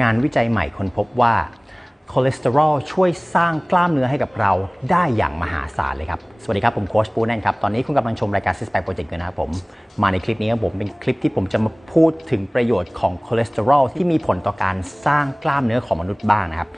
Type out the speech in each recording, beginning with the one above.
งานวิจัยใหม่ค้นพบว่าคอเลสเตอรอลช่วยสร้างกล้ามเนื้อให้กับเราได้อย่างมหาศาลเลยครับ สวัสดีครับ ผมโค้ชปูแนนครับ ตอนนี้คุณกำลังชมรายการ Six Pack Project อยู่นะครับผม มาในคลิปนี้ครับผมเป็นคลิปที่ผมจะมาพูดถึงประโยชน์ของคอเลสเตอรอลที่มีผลต่อการสร้างกล้ามเนื้อของมนุษย์บ้างนะครับ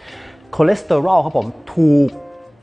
คอเลสเตอรอลครับผมถูก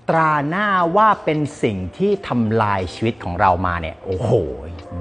ตราหน้าว่าเป็นสิ่งที่ทำลายชีวิตของเรามาเนี่ยโอ้โห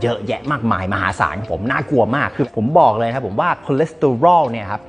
เยอะแยะมากมายมหาศาลครับผมน่ากลัวมากคือผมบอกเลยครับผมว่าคอเลสเตอรอลเนี่ยครับ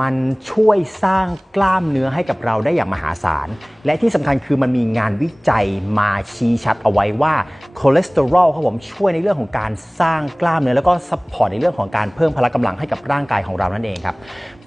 มันช่วยสร้างกล้ามเนื้อให้กับเราได้อย่างมหาศาล และที่สำคัญคือมันมีงานวิจัยมาชี้ชัดเอาไว้ว่าคอเลสเตอรอลครับผมช่วยในเรื่องของการสร้างกล้ามเนื้อแล้วก็ซัพพอร์ตในเรื่องของการเพิ่มพละกำลังให้กับร่างกายของเรานั่นเองครับ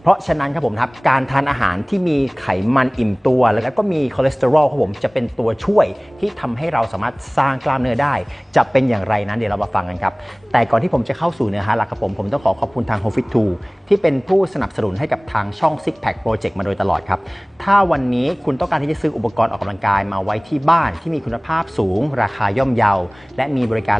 เพราะฉะนั้นครับผมครับการทานอาหารที่มีไขมันอิ่มตัว แล้วก็มีคอเลสเตอรอลครับผมจะเป็นตัวช่วยที่ทำให้เราสามารถสร้างกล้ามเนื้อได้ จะเป็นอย่างไรนั้นเดี๋ยวเรามาฟังกันครับแต่ก่อนที่ผมจะเข้าสู่เนื้อหาหลักครับผมผมต้องขอขอบคุณทาง h o f i t 2 ที่เป็นผู้สนับสนุนให้กับทางช่อง Six Pack Project มาโดยตลอดครับถ้าวันนี้คุณต้องการที่จะซื้ออุปกรณ์ออกกำลังกายมาไว้ที่บ้านที่มีคุณภาพสูง ราคาย่อมเยา และมีบริการ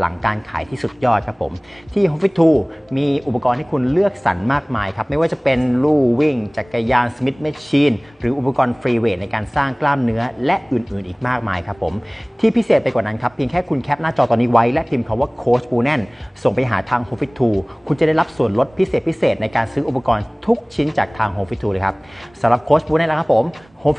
หลังการขายที่สุดยอดครับผม ที่ h o f i t 2มีอุปกรณ์ให้คุณเลือกสรรมากมายครับ ไม่ว่าจะเป็นลู่วิ่ง จักรยานสมิธแมชชีนหรืออุปกรณ์ฟรีเวทในการสร้างกล้ามเนื้อและอื่นๆ อีกมากมายครับผม ที่พิเศษไปกว่านั้นครับ เพียงแค่คุณแคปหน้าจอตอนนี้ไว้และพิมพ์คำว่าโค้ชปูแนนส่งไปหาทาง h o f i t 2คุณจะได้รับส่วนลดพิเศษพิเศษในการซื้ออุปกรณ์ทุกชิ้นจากทาง h o f i t 2เลยครับสำหรับโค้ชปูแนนแล้วครับผม h o f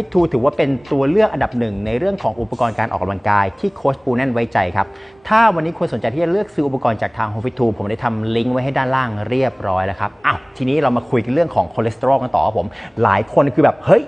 i t 2 ถือว่าเป็นตัวเลือกอันดับหนึ่งในเรื่องของอุปกรณ์การออกกำลังกายที่โค้ชปูแนนไว้ใจครับ ถ้าวันนี้คุณสนใจที่จะเลือกซื้ออุปกรณ์จากทาง h o f i t 2 ผมได้ทำลิงก์ไว้ให้ด้านล่างเรียบร้อยแล้วครับอ้าวทีนี้เรามาคุยกันเรื่องของคอเลสเตอรอลกันต่อครับผม หลายคนคือแบบเฮ้ย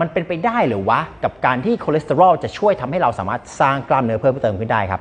มันเป็นไปได้หรือวะกับการที่คอเลสเตอรอลจะช่วยทำให้เราสามารถสร้างกล้ามเนื้อเพิ่มเติมขึ้นได้ครับ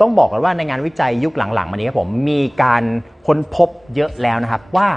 ต้องบอกกันว่าในงานวิจัยยุคหลังๆมานี้ครับผมมีการค้นพบเยอะแล้วนะครับว่า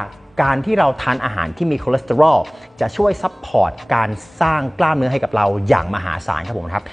การที่เราทานอาหารที่มีคอเลสเตอรอลจะช่วยซัพพอร์ตการสร้างกล้ามเนื้อให้กับเราอย่างมหาศาลครับผมครับ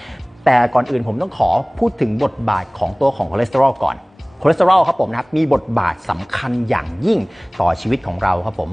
แต่ก่อนอื่นผมต้องขอพูดถึงบทบาทของตัวของคอเลสเตอรอลก่อนคอเลสเตอรอลครับผมนะครับมีบทบาทสำคัญอย่างยิ่งต่อชีวิตของเราครับผม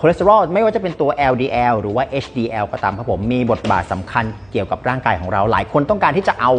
คอเลสเตอรอลไม่ว่าจะเป็นตัว LDL หรือว่า HDL ก็ตามครับผมมีบทบาทสำคัญเกี่ยวกับร่างกายของเรา หลายคนต้องการที่จะเอา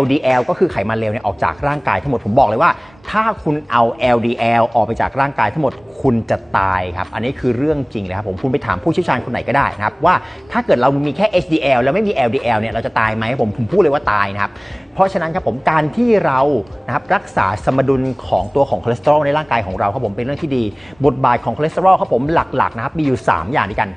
LDL ก็คือไขมันเลวเนี่ยออกจากร่างกายทั้งหมดผมบอกเลยว่า ถ้าคุณเอา LDL ออกไปจากร่างกายทั้งหมดคุณจะตายครับ อันนี้คือเรื่องจริงเลยครับผมคุณไปถามผู้เชี่ยวชาญคนไหนก็ได้นะครับว่าถ้าเกิดเรามีแค่ HDL แล้วไม่มี LDL เนี่ยเราจะตายไหมผมผมพูดเลยว่าตายนะครับเพราะฉะนั้นครับผมการที่เรานะครับรักษาสมดุลของตัวของคอเลสเตอรอลในร่างกายของเราครับผมเป็นเรื่องที่ดี บทบาทของคอเลสเตอรอลครับผมหลักๆนะครับมีอยู่ 3 อย่างด้วยกัน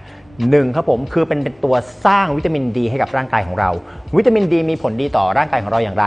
หนึ่งครับผมคือเป็นเป็นตัวสร้างวิตามินดีให้กับร่างกายของเรา วิตามินดีมีผลดีต่อร่างกายของเราอย่างไร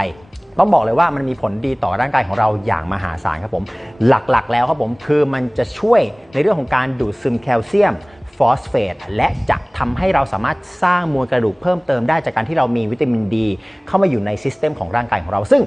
ต้องบอกเลยว่ามันมีผลดีต่อร่างกายของเราอย่างมหาศาลครับผม หลักๆ แล้วครับผมคือมันจะช่วยในเรื่องของการดูดซึมแคลเซียมฟอสเฟตและจะทำให้เราสามารถสร้างมวลกระดูกเพิ่มเติมได้จากการที่เรามีวิตามินดี เข้ามาอยู่ในซิสเต็มของร่างกายของเรา ซึ่ง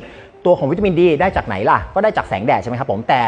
ตัวของวิตามินดีได้จากไหนล่ะ ก็ได้จากแสงแดดใช่ไหมครับผมแต่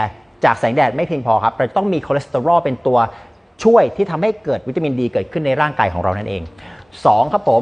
จากแสงแดดไม่เพียงพอครับเราต้องมีคอเลสเตอรอลเป็นตัวช่วยที่ทำให้เกิดวิตามินดีเกิดขึ้นในร่างกายของเรานั่นเอง 2 ครับผม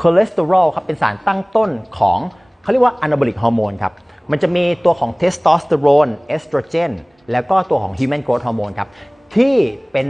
คอเลสเตอรอลครับเป็นสารตั้งต้นของ เขาเรียกว่าอนาบอลิกฮอร์โมนครับ มันจะมีตัวของเทสโทสเตอโรนเอสโตรเจนแล้วก็ตัวของฮิวแมนโกรทฮอร์โมนครับ ที่เป็น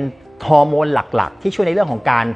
ฮอร์โมนหลักๆ ที่ช่วยในเรื่องของการ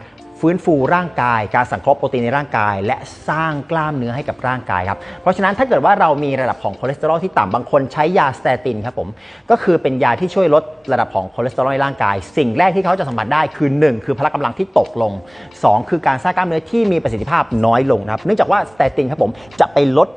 ฟื้นฟูร่างกาย การสังเคราะห์โปรตีนในร่างกาย และสร้างกล้ามเนื้อให้กับร่างกายครับเพราะฉะนั้นถ้าเกิดว่าเรามีระดับของคอเลสเตอรอลที่ต่ำบางคนใช้ยาสเตตินครับผมก็คือเป็นยาที่ช่วยลดระดับของคอเลสเตอรอลในร่างกาย สิ่งแรกที่เขาจะสัมผัสได้คือ 1 คือพละกำลังที่ตกลง 2 คือการสร้างกล้ามเนื้อที่มีประสิทธิภาพน้อยลงนะครับเนื่องจากว่าสเตตินครับผมจะไปลด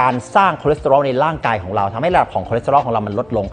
การสร้างคอเลสเตอรอลในร่างกายของเราทำให้ระดับของคอเลสเตอรอลของเรามันลดลง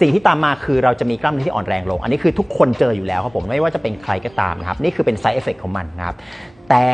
สิ่งที่ตามมาคือเราจะมีกล้ามเนื้อที่อ่อนแรงลง อันนี้คือทุกคนเจออยู่แล้วครับผมไม่ว่าจะเป็นใครก็ตามนะครับนี่คือเป็น side effect ของมันนะครับแต่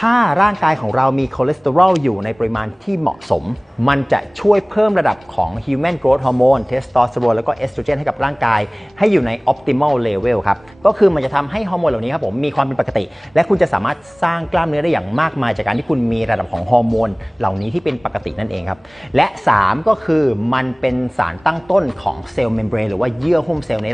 ถ้าร่างกายของเรามีคอเลสเตอรอลอยู่ในปริมาณที่เหมาะสมมันจะช่วยเพิ่มระดับของ human growth hormone เทสโทสเตอโรนแล้วก็เอสโตรเจนให้กับร่างกาย ให้อยู่ใน optimal level ครับ ก็คือมันจะทำให้ฮอร์โมนเหล่านี้ครับผมมีความเป็นปกติ และคุณจะสามารถสร้างกล้ามเนื้อได้อย่างมากมาย จากการที่คุณมีระดับของฮอร์โมนเหล่านี้ที่เป็นปกตินั่นเองครับ และ 3 ก็คือมันเป็นสารตั้งต้นของเซลล์เมมเบรนหรือว่าเยื่อหุ้มเซลล์ใน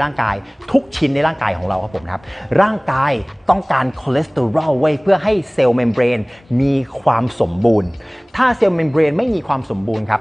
ร่างกาย ทุกชิ้นในร่างกายของเราครับผมครับร่างกายต้องการคอเลสเตอรอลไว้เพื่อให้เซลล์เมมเบรนมีความสมบูรณ์ ถ้าเซลล์เมมเบรนไม่มีความสมบูรณ์ครับ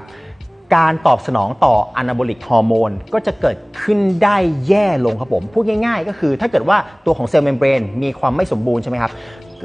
การตอบสนองต่ออนาโบลิกฮอร์โมนก็จะเกิดขึ้นได้แย่ลงครับผม พูดง่ายๆ ก็คือถ้าเกิดว่าตัวของเซลล์เมมเบรนมีความไม่สมบูรณ์ใช่ไหมครับ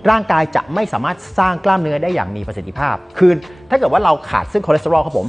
ร่างกายจะไม่สามารถสร้างกล้ามเนื้อได้อย่างมีประสิทธิภาพ คือถ้าเกิดว่าเราขาดซึ่งคอเลสเตอรอลครับผม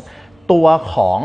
ตัวของ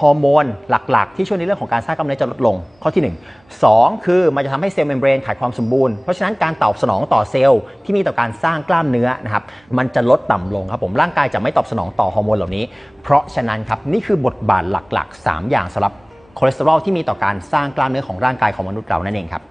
ฮอร์โมนหลัก ๆ ที่ช่วยในเรื่องของการสร้างกล้ามเนื้อจะลดลง ข้อที่ 1 2 คือมันจะทำให้เซลล์เมมเบรนขาดความสมบูรณ์ เพราะฉะนั้นการตอบสนองต่อเซลล์ที่มีต่อการสร้างกล้ามเนื้อนะครับมันจะลดต่ำลงครับผมร่างกายจะไม่ตอบสนองต่อฮอร์โมนเหล่านี้ เพราะฉะนั้นครับนี่คือบทบาทหลักๆ 3 อย่างสำหรับคอเลสเตอรอลที่มีต่อการสร้างกล้ามเนื้อของร่างกายของมนุษย์เรานั่นเองครับ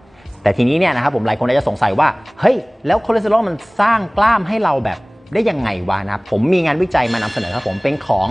แต่ทีนี้เนี่ยนะครับผมหลายคนอาจจะสงสัยว่าเฮ้ยแล้วคอเลสเตอรอลมันสร้างกล้ามให้เราแบบ ได้ยังไงวะนะครับผมมีงานวิจัยมานำเสนอครับผมเป็นของ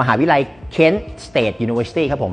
มหาวิทยาลัย Kent State University ครับผม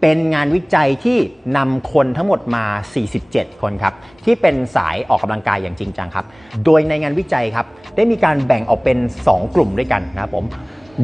เป็นงานวิจัยที่นำคนทั้งหมดมา 47 คนครับ ที่เป็นสายออกกำลังกายอย่างจริงจังครับ โดยในงานวิจัยครับ ได้มีการแบ่งออกเป็น 2 กลุ่มด้วยกันนะครับผม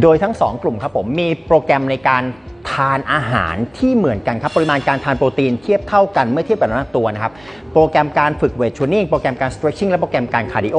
โดยทั้ง 2 กลุ่มครับผมมีโปรแกรมในการทานอาหารที่เหมือนกันครับ ปริมาณการทานโปรตีนเทียบเท่ากันเมื่อเทียบกับน้ำหนักตัวนะครับ โปรแกรมการฝึกเวทเทรนนิ่งโปรแกรมการ stretching และโปรแกรมการคาร์ดิโอ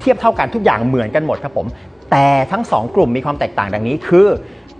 เทียบเท่ากันทุกอย่างเหมือนกันหมดครับผม แต่ทั้ง 2 กลุ่มมีความแตกต่างดังนี้คือ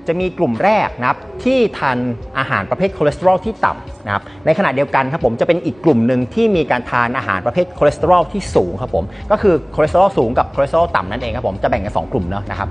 จะมีกลุ่มแรกนะครับที่ทานอาหารประเภทคอเลสเตอรอลที่ต่ำนะครับในขณะเดียวกันครับผมจะเป็นอีกกลุ่มหนึ่งที่มีการทานอาหารประเภทคอเลสเตอรอลที่สูงครับผมก็คือคอเลสเตอรอลสูงกับคอเลสเตอรอลต่ำนั่นเองครับผมจะแบ่งกัน2กลุ่มเนอะนะครับ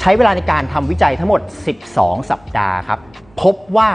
ใช้เวลาในการทำวิจัยทั้งหมด 12 สัปดาห์ครับพบว่า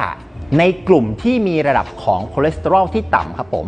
ในกลุ่มที่มีระดับของคอเลสเตอรอลที่ต่ำครับผม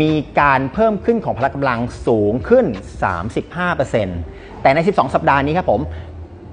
มีการเพิ่มขึ้นของพละกำลังสูงขึ้น 35%แต่ใน 12 สัปดาห์นี้ครับผม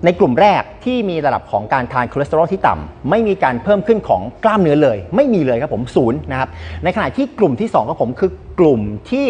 ในกลุ่มแรกที่มีระดับของการทานคอเลสเตอรอลที่ต่ำไม่มีการเพิ่มขึ้นของกล้ามเนื้อเลย ไม่มีเลยครับผมศูนย์นะครับในขณะที่กลุ่มที่2ครับผมคือกลุ่มที่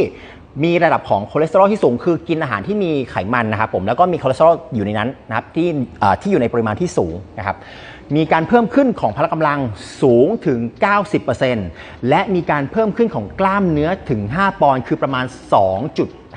มีระดับของคอเลสเตอรอลที่สูงคือกินอาหารที่มีไขมันนะครับผมแล้วก็มีคอเลสเตอรอลอยู่ในนั้นนะครับที่เอ่อที่อยู่ในปริมาณที่สูงนะครับมีการเพิ่มขึ้นของพละกำลังสูงถึง 90%และมีการเพิ่มขึ้นของกล้ามเนื้อถึง 5 ปอนด์คือประมาณ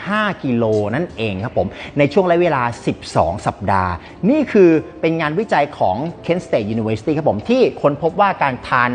5 กิโลนั่นเองครับผม ในช่วงระยะเวลา 12 สัปดาห์ นี่คือเป็นงานวิจัยของ Kent State University ครับผมที่ค้นพบว่าการทาน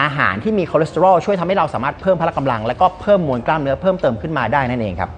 อาหารที่มีคอเลสเตอรอลช่วยทำให้เราสามารถเพิ่มพละกำลัง และก็เพิ่มมวลกล้ามเนื้อเพิ่มเติมขึ้นมาได้นั่นเองครับ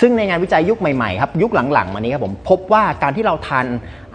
ซึ่งในงานวิจัยยุคใหม่ๆครับยุคหลังๆมานี้ครับผมพบว่าการที่เราทาน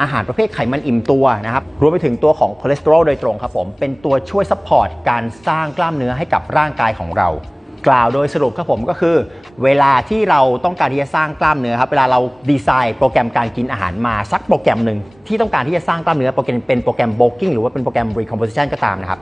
อาหารประเภทไขมันอิ่มตัวนะครับรวมไปถึงตัวของคอเลสเตอรอลโดยตรงครับผมเป็นตัวช่วยซัพพอร์ตการสร้างกล้ามเนื้อให้กับร่างกายของเรา กล่าวโดยสรุปครับผมก็คือ เวลาที่เราต้องการที่จะสร้างกล้ามเนื้อครับเวลาเราดีไซน์โปรแกรมการกินอาหารมาสักโปรแกรมหนึ่งที่ต้องการที่จะสร้างกล้ามเนื้อโปรแกรมเป็นโปรแกรม bulking หรือว่าเป็นโปรแกรม recomposition ก็ตามนะครับ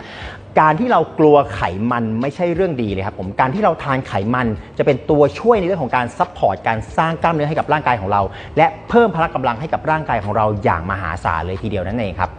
การที่เรากลัวไขมันไม่ใช่เรื่องดีเลยครับผมการที่เราทานไขมันจะเป็นตัวช่วยในเรื่องของการซัพพอร์ตการสร้างกล้ามเนื้อให้กับร่างกายของเรา และเพิ่มพละกำลังให้กับร่างกายของเราอย่างมหาศาลเลยทีเดียวนั่นเองครับ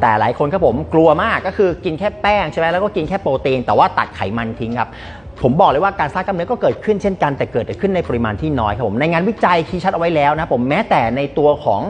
แต่หลายคนครับผมกลัวมากก็คือกินแค่แป้งใช่ไหมแล้วก็กินแค่โปรตีน แต่ว่าตัดไขมันทิ้งครับ ผมบอกเลยว่าการสร้างกล้ามเนื้อก็เกิดขึ้นเช่นกันแต่เกิดขึ้นในปริมาณที่น้อยครับผมในงานวิจัยชี้ชัดเอาไว้แล้วนะผมแม้แต่ในตัวของ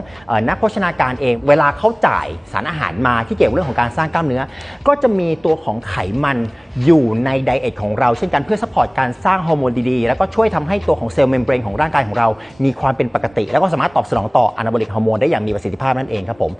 นักโภชนาการเอง เวลาเขาจ่ายสารอาหารมาที่เกี่ยวกับเรื่องของการสร้างกล้ามเนื้อ ก็จะมีตัวของไขมันอยู่ในไดเอทของเรา เช่นกันเพื่อซัพพอร์ตการสร้างฮอร์โมนดีๆ แล้วก็ช่วยทำให้ตัวของเซลล์เมมเบรนของร่างกายของเรา มีความเป็นปกติ แล้วก็สามารถตอบสนองต่ออนาบอลิกฮอร์โมนได้อย่างมีประสิทธิภาพนั่นเองครับผม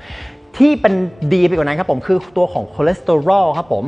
ที่เป็นดีไปกว่านั้นครับผมคือตัวของคอเลสเตอรอลครับผม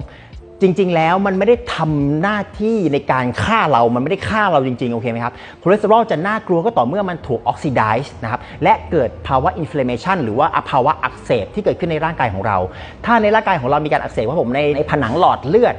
จริง ๆ แล้วมันไม่ได้ทำหน้าที่ในการฆ่าเรา มันไม่ได้ฆ่าเราจริง ๆ โอเคไหมครับ คอเลสเตอรอลจะน่ากลัวก็ต่อเมื่อมันถูกออกซิไดซ์นะครับ และเกิดภาวะอินฟล a เมชันหรือว่าภาวะอักเสบที่เกิดขึ้นในร่างกายของเรา ถ้าในร่างกายของเรามีการอักเสบครับผมในในผนังหลอดเลือด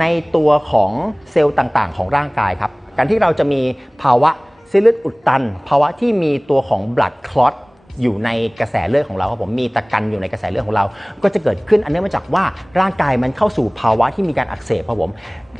ในตัวของเซลล์ต่าง ๆ ของร่างกายครับ การที่เราจะมีภาวะเส้นเลือดอุดตัน ภาวะที่มีตัวของ blood clot อยู่ในกระแสเลือดของเราครับผมมีตะกันอยู่ในกระแสเลือดของเรา ก็จะเกิดขึ้นอันเนื่องมาจากว่าร่างกายมันเข้าสู่ภาวะที่มีการอักเสบครับผม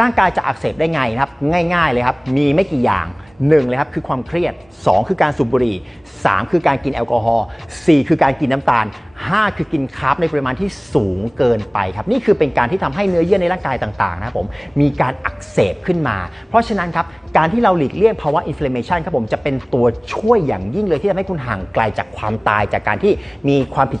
ร่างกายจะอักเสบได้ไงนะครับง่าย ๆเลยครับมีไม่กี่อย่าง หนึ่งเลยครับคือความเครียด 2 คือการสูบบุหรี่ 3 คือการกินแอลกอฮอล์4คือการกินน้ำตาล 5 คือกินคาร์บในปริมาณที่สูงเกินไปครับนี่คือเป็นการที่ทำให้เนื้อเยื่อในร่างกายต่างๆนะครับผมมีการอักเสบขึ้นมา เพราะฉะนั้นครับการที่เราหลีกเลี่ยงภาวะอินฟล a เมชันครับผมจะเป็นตัวช่วยอย่างยิ่งเลยที่ทำให้คุณห่างไกลจากความตายจากการที่มีความผิด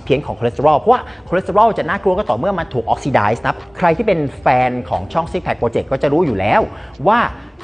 เพี้ยนของคอเลสเตอรอลเพราะว่าคอเลสเตอรอลจะน่ากลัวก็ต่อเมื่อมันถูกออกซิไดซ์นะครับใครที่เป็นแฟนของช่อง Six Pack Project ก็จะรู้อยู่แล้วว่า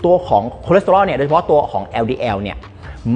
ตัวของคอเลสเตอรอลเนี่ยโดยเฉพาะตัวของ LDL เนี่ย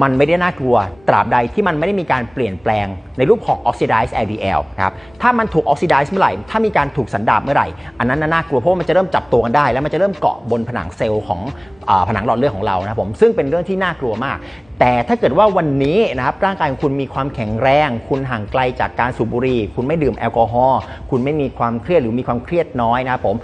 มันไม่ได้น่ากลัวตราบใดที่มันไม่ได้มีการเปลี่ยนแปลงในรูปของ oxidized LDL นะครับถ้ามันถูก oxidize เมื่อไหร่ ถ้ามีการถูกสันดาบเมื่อไหร่ อันนั้นน่ากลัวเพราะว่ามันจะเริ่มจับตัวกันได้ แล้วมันจะเริ่มเกาะบนผนังเซลล์ของอผนังหลอดเลือดของเรานะครับผมซึ่งเป็นเรื่องที่น่ากลัวมาก แต่ถ้าเกิดว่าวันนี้นะครับร่างกายของคุณมีความแข็งแรง คุณห่างไกลจากการสูบบุหรี่คุณไม่ดื่มแอลกอฮอล์คุณไม่มีความเครียดหรือมีความเครียดน้อยนะครับผม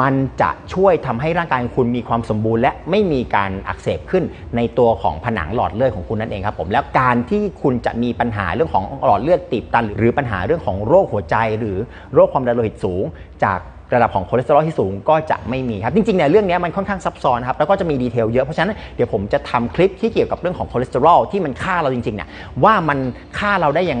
มันจะช่วยทำให้ร่างกายของคุณมีความสมบูรณ์ และไม่มีการอักเสบขึ้นในตัวของผนังหลอดเลือดของคุณนั่นเองครับผมแล้วการที่คุณจะมีปัญหาเรื่องของหลอดเลือดตีบตัน หรือปัญหาเรื่องของโรคหัวใจ หรือโรคความดันโลหิตสูงจาก ระดับของคอเลสเตอรอลที่สูงก็จะไม่มีครับ จริงๆเนี่ยเรื่องนี้มันค่อนข้างซับซ้อนครับ แล้วก็จะมีดีเทลเยอะ เพราะฉะนั้นเดี๋ยวผมจะทำคลิปที่เกี่ยวกับเรื่องของคอเลสเตอรอลที่มันฆ่าเราจริงๆเนี่ยว่ามันฆ่าเราได้ยัง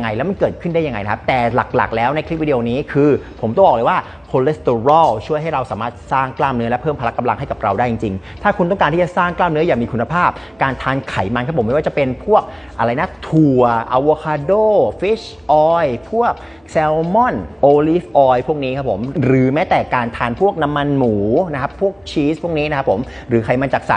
ไง แล้วมันเกิดขึ้นได้ยังไงครับ แต่หลักๆ แล้วในคลิปวิดีโอนี้คือ ผมต้องบอกเลยว่าคอเลสเตอรอลช่วยให้เราสามารถสร้างกล้ามเนื้อและเพิ่มพละกำลังให้กับเราได้จริงๆ ถ้าคุณต้องการที่จะสร้างกล้ามเนื้ออย่างมีคุณภาพ การทานไขมันครับผมไม่ว่าจะเป็นพวกอะไรนะถั่วอะโวคาโดฟิชออยล์พวกแซลมอนโอลิฟออยล์พวกนี้ครับผมหรือแม้แต่การทานพวกน้ำมันหมูนะครับพวกชีสพวกนี้นะครับผมหรือไขมันจากสั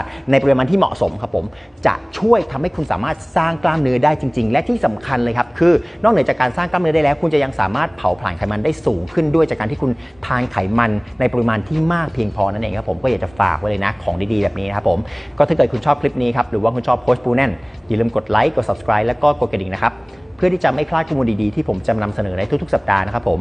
ตว์ในปริมาณที่เหมาะสมครับผมจะช่วยทำให้คุณสามารถสร้างกล้ามเนื้อได้จริง ๆ และที่สำคัญเลยครับคือนอกเหนือจากการสร้างกล้ามเนื้อได้แล้ว คุณจะยังสามารถเผาผลาญไขมันได้สูงขึ้นด้วยจากการที่คุณทานไขมันในปริมาณที่มากเพียงพอนั่นเองครับผมก็อยากจะฝากไว้เลยนะของดีๆแบบนี้นะครับผมก็ถ้าเกิดคุณชอบคลิปนี้ครับหรือว่าคุณชอบโค้ชปูแน่นอย่าลืมกดไลค์กด subscribe แล้วก็กดกระดิ่งนะครับเพื่อที่จะไม่พลาดข้อมูลดีๆที่ผมจะนำเสนอในทุกๆ สัปดาห์นะครับผม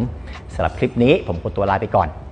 สำหรับคลิปนี้ผมขอตัวลาไปก่อน